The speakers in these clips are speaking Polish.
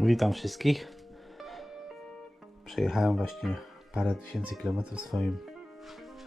Witam wszystkich. Przejechałem właśnie parę tysięcy kilometrów swoim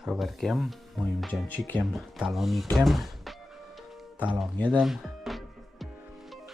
rowerkiem, moim dziancikiem, talonikiem, talon 1,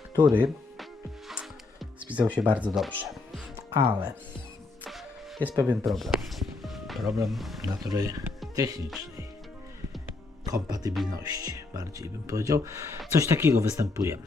który spisał się bardzo dobrze, ale jest pewien problem. Problem natury technicznej, kompatybilności, bardziej bym powiedział. Coś takiego występuje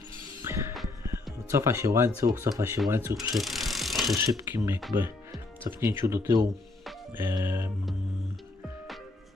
cofa się łańcuch, cofa się łańcuch przy, przy szybkim jakby cofnięciu do tyłu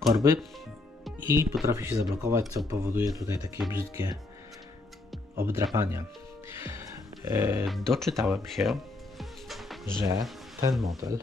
korby i potrafi się zablokować, co powoduje tutaj takie brzydkie obdrapania. E, doczytałem się, że ten model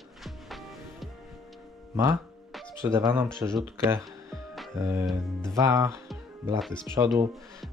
ma sprzedawaną przerzutkę e, dwa blaty z przodu,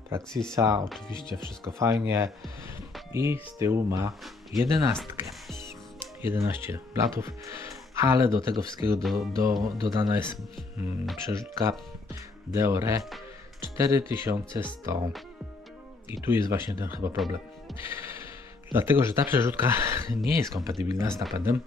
Praxisa, oczywiście wszystko fajnie i z tyłu ma jedenastkę. 11 blatów, ale do tego wszystkiego do, do, dodana jest mm, przerzutka Deore 4100 i tu jest właśnie ten chyba problem. Dlatego, że ta przerzutka nie jest kompatybilna z napędem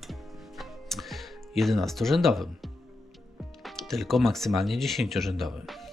11-rzędowym, tylko maksymalnie 10-rzędowym.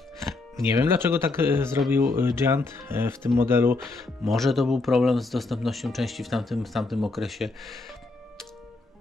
Nie wiem dlaczego tak e, zrobił e, Giant e, w tym modelu. Może to był problem z dostępnością części w tamtym, w tamtym okresie.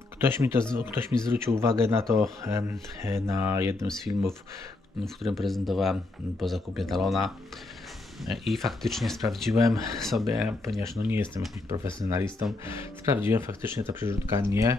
Ktoś mi, to, ktoś mi zwrócił uwagę na to na jednym z filmów, w którym prezentowałem po zakupie talona. I faktycznie sprawdziłem sobie, ponieważ no nie jestem jakimś profesjonalistą, sprawdziłem faktycznie ta przerzutka nie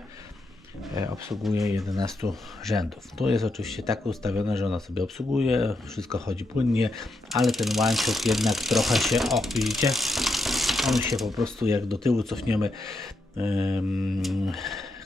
obsługuje 11 rzędów. Tu jest oczywiście tak ustawione, że ona sobie obsługuje, wszystko chodzi płynnie, ale ten łańcuch jednak trochę się, o widzicie, on się po prostu jak do tyłu cofniemy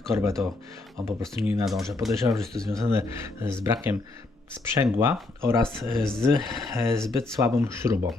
korbę, to on po prostu nie nadąża. Podejrzewam, że jest to związane z brakiem sprzęgła oraz z e, zbyt słabą śrubą,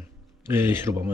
y, śrubą,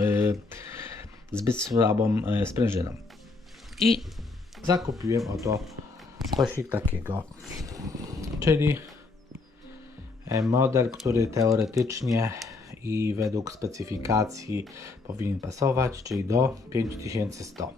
zbyt słabą e, sprężyną. I zakupiłem oto stosik takiego, czyli e, model, który teoretycznie i według specyfikacji powinien pasować, czyli do 5100.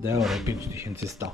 Deore 5100.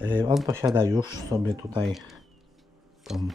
E, On posiada już sobie tutaj tą,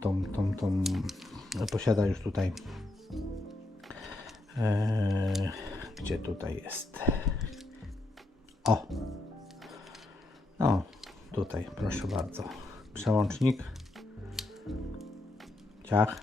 tą, tą, tą posiada już tutaj e, gdzie tutaj jest o no, tutaj, proszę bardzo. Przełącznik. Ciach.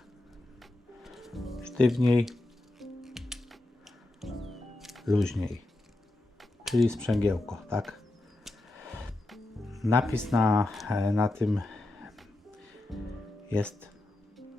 Sztywniej. Luźniej. Czyli sprzęgiełko, tak? Napis na, e, na tym jest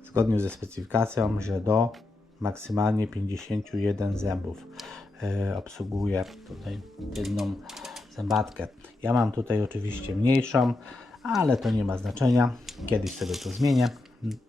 zgodnie ze specyfikacją, że do maksymalnie 51 zębów e, obsługuje tutaj jedną zębatkę. Ja mam tutaj oczywiście mniejszą, ale to nie ma znaczenia. Kiedyś sobie to zmienię.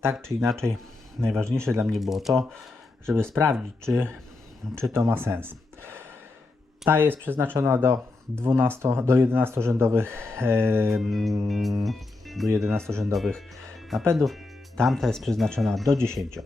Tak czy inaczej, najważniejsze dla mnie było to, żeby sprawdzić, czy, czy to ma sens. Ta jest przeznaczona do 12, do 11 rzędowych do 11 rzędowych napędów. Tamta jest przeznaczona do 10.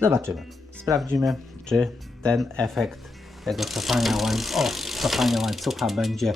Zobaczymy. Sprawdzimy, czy ten efekt tego cofania, łań- o, cofania łańcucha będzie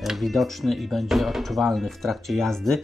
e, widoczny i będzie odczuwalny w trakcie jazdy,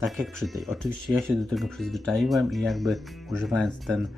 tak jak przy tej. Oczywiście ja się do tego przyzwyczaiłem i jakby używając ten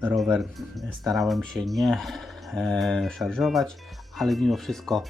rower e, starałem się nie e, szarżować, ale mimo wszystko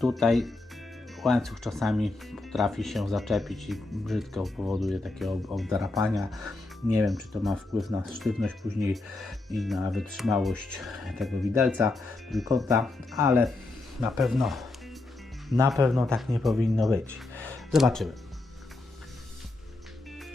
tutaj łańcuch czasami potrafi się zaczepić i brzydko powoduje takie ob- obdarapania. Nie wiem, czy to ma wpływ na sztywność później i na wytrzymałość tego widelca trójkąta, ale na pewno na pewno tak nie powinno być. Zobaczymy.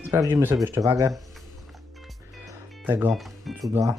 Sprawdzimy sobie jeszcze wagę tego cuda,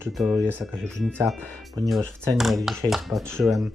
czy to jest jakaś różnica, ponieważ w cenie, jak dzisiaj patrzyłem,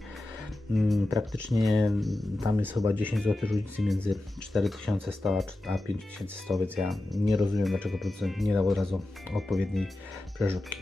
praktycznie mm, tam jest chyba 10 zł różnicy między 4100 a cz- a 5100, więc ja nie rozumiem, dlaczego producent nie dał od razu odpowiedniej przerzutki.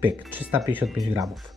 Pyk, 355 gramów.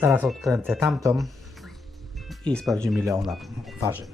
Zaraz odkręcę tamtą i sprawdzimy ile ona waży.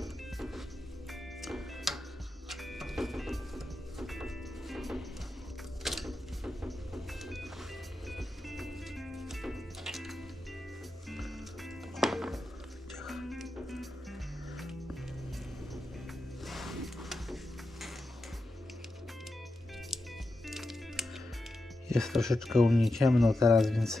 Jest troszeczkę u mnie ciemno teraz, więc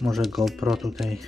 może GoPro tutaj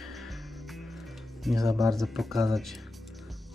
nie za bardzo pokazać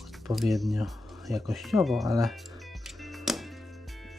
odpowiednio jakościowo, ale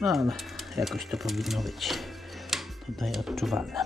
no ale jakoś to powinno być tutaj odczuwalne.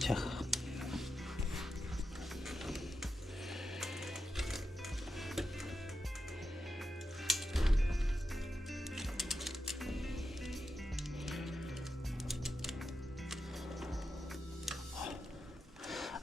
Ciach.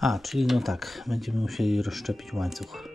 A, czyli no tak, będziemy musieli rozszczepić łańcuch.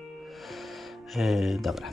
Yy, dobra.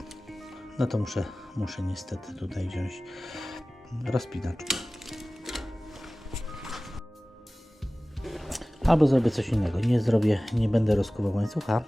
No to muszę, muszę niestety tutaj wziąć rozpinacz. Albo zrobię coś innego. Nie zrobię, nie będę rozkuwał łańcucha,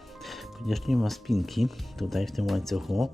ponieważ nie ma spinki tutaj w tym łańcuchu,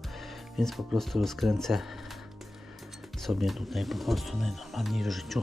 więc po prostu rozkręcę sobie tutaj po prostu najnormalniej w życiu.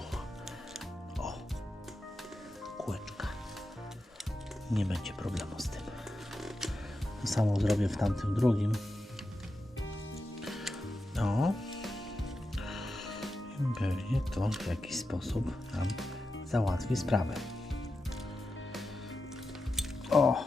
Nie będzie problemu z tym. To samo zrobię w tamtym drugim. No. I pewnie to w jakiś sposób nam załatwi sprawę. O,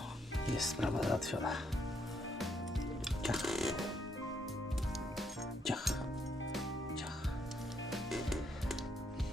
jest sprawa załatwiona. Ciach. Ciach.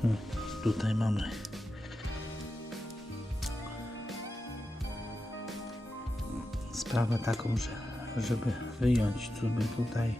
Hmm, tutaj mamy sprawę taką, że żeby wyjąć sobie tutaj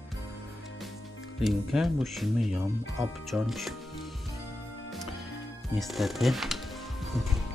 linkę, musimy ją obciąć. Niestety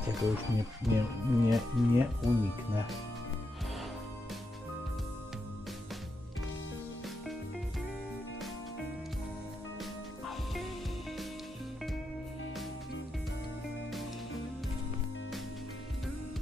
tego już nie, nie, nie, nie uniknę.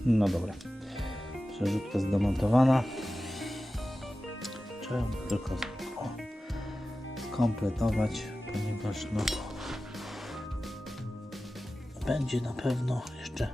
No dobra. Przerzutka zdemontowana. Trzeba tylko o, skompletować, ponieważ no będzie na pewno jeszcze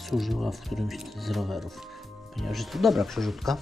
służyła w którymś z rowerów. Ponieważ jest to dobra przerzutka.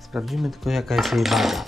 Sprawdzimy tylko jaka jest jej waga.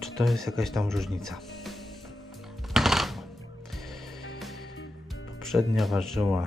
Czy to jest jakaś tam różnica? Poprzednia ważyła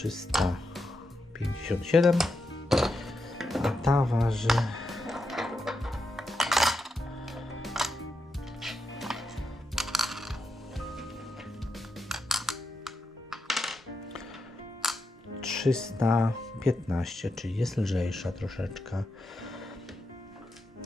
357, a ta waży trzysta piętnaście, czyli jest lżejsza troszeczkę.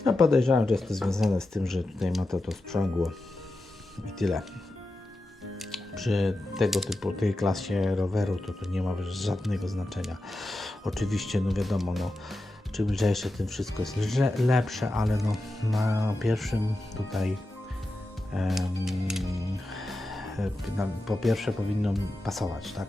Ja podejrzewam, że jest to związane z tym, że tutaj ma to to sprzęgło i tyle przy tego typu, tej klasie roweru to to nie ma żadnego znaczenia. Oczywiście, no wiadomo, no, czym lżejsze, tym wszystko jest lże, lepsze, ale no, na pierwszym tutaj po pierwsze powinno pasować, tak?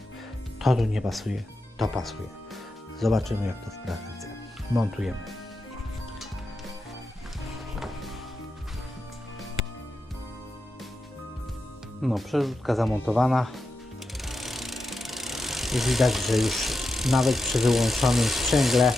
To tu nie pasuje, to pasuje. Zobaczymy jak to w praktyce. Montujemy. No, przerzutka zamontowana. Widać, że już nawet przy wyłączonym sprzęgle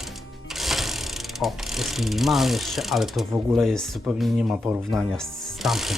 o, jest minimalny jeszcze, ale to w ogóle jest zupełnie nie ma porównania z, z tamtym.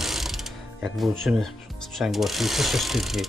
Jak włączymy sprzęgło, czyli troszkę sztywniej,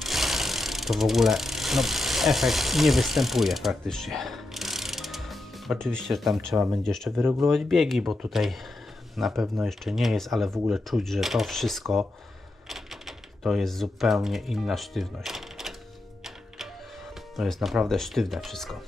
to w ogóle no, efekt nie występuje praktycznie. Oczywiście, tam trzeba będzie jeszcze wyregulować biegi, bo tutaj na pewno jeszcze nie jest, ale w ogóle czuć, że to wszystko to jest zupełnie inna sztywność. To jest naprawdę sztywne wszystko.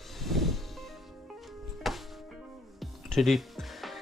Czyli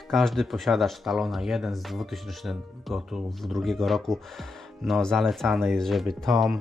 każdy posiadacz talona 1 z 2002 roku no zalecane jest, żeby tą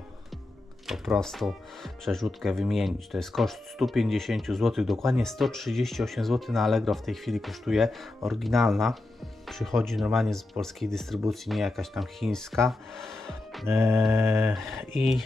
po prostu przerzutkę wymienić. To jest koszt 150 zł, dokładnie 138 zł na Allegro w tej chwili kosztuje oryginalna. Przychodzi normalnie z polskiej dystrybucji, nie jakaś tam chińska. Eee, I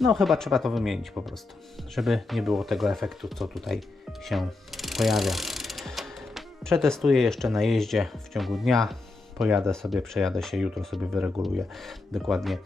no chyba trzeba to wymienić po prostu, żeby nie było tego efektu, co tutaj się pojawia. Przetestuję jeszcze na jeździe w ciągu dnia. Pojadę sobie, przejadę się, jutro sobie wyreguluję dokładnie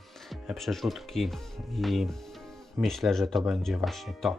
przerzutki i myślę, że to będzie właśnie to.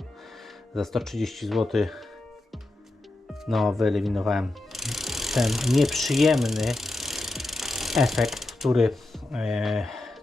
Za 130 zł no wyeliminowałem ten nieprzyjemny efekt który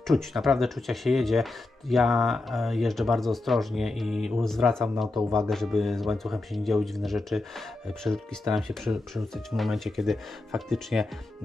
czuć, naprawdę czuć jak się jedzie. Ja e, jeżdżę bardzo ostrożnie i zwracam na to uwagę, żeby z łańcuchem się nie działy dziwne rzeczy. E, Przerzutki staram się przerzucać w momencie, kiedy faktycznie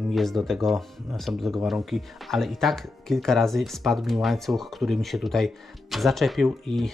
jest do tego, są do tego warunki, ale i tak kilka razy spadł mi łańcuch, który mi się tutaj zaczepił i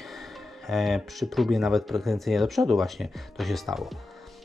e, przy próbie nawet prekręcenia do przodu właśnie to się stało.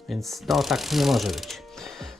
Więc no tak nie może być.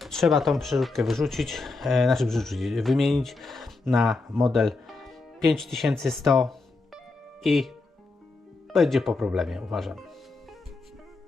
Trzeba tą przerzutkę wyrzucić, e, znaczy wyrzucić, wymienić na model 5100 i będzie po problemie, uważam.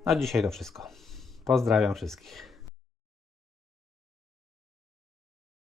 A dzisiaj to wszystko. Pozdrawiam wszystkich.